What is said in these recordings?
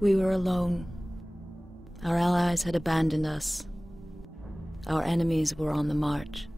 We were alone. Our allies had abandoned us. Our enemies were on the march.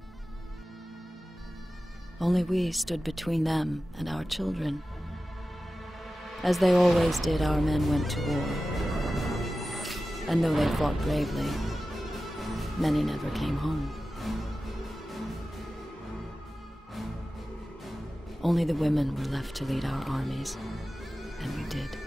Only we stood between them and our children. As they always did, our men went to war. And though they fought bravely, many never came home. Only the women were left to lead our armies, and we did.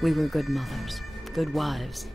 We were good mothers, good wives.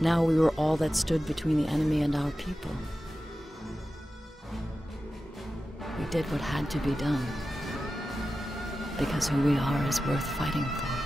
Now we were all that stood between the enemy and our people. We did what had to be done, because who we are is worth fighting for.